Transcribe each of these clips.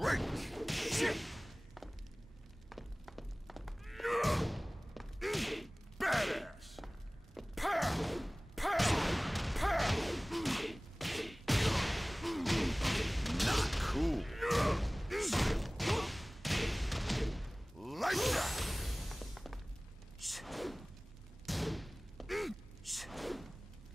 Great!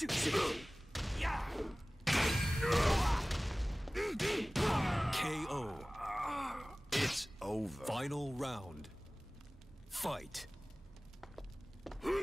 KO. It's over. Final round. Fight. KO.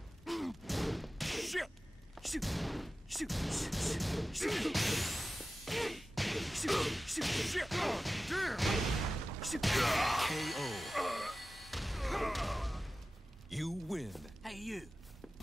Hey, you.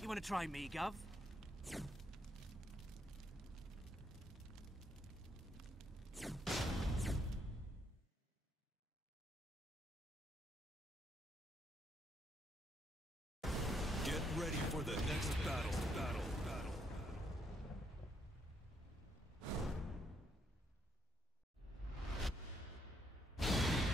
You want to try me, Gov?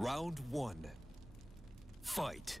Round one. Fight.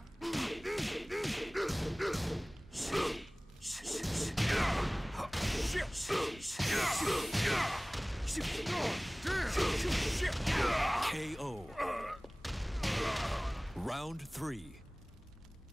Three.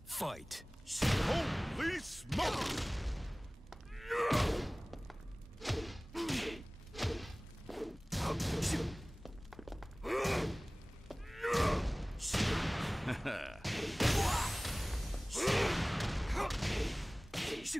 Fight. Holy smokes!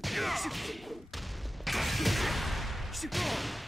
KO.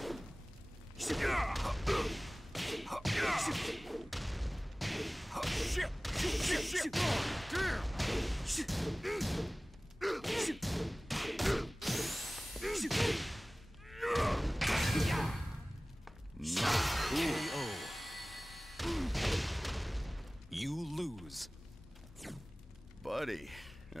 Buddy,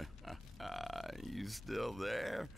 you still there?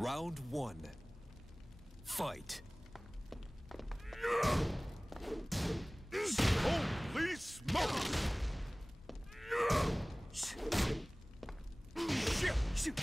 Round one. Fight. Holy smokes! Shit! Shit!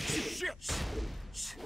Shit!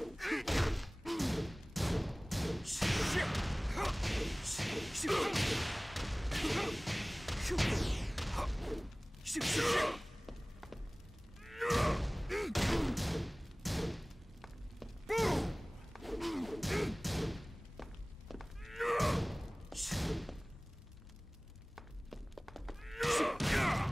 KO.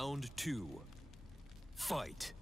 Round two. Fight.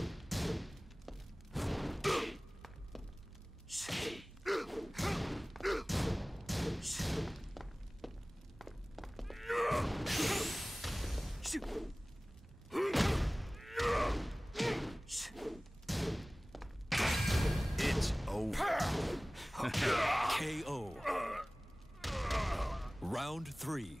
Round three.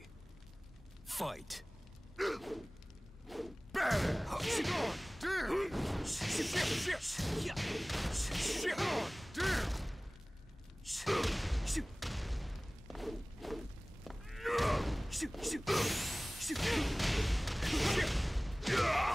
Fight.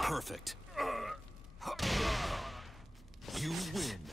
Perfect. You win.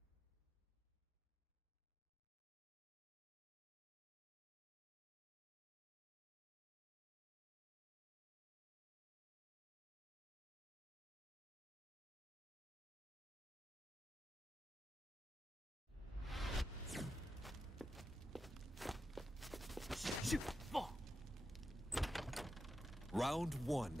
Round one.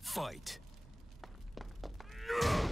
Fight. Damn!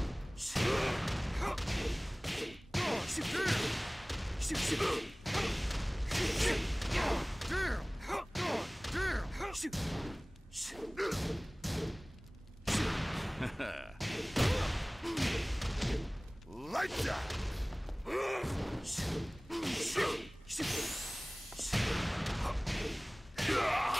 That!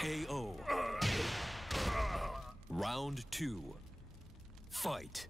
KO. Round two. Fight.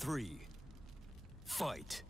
Three. Fight.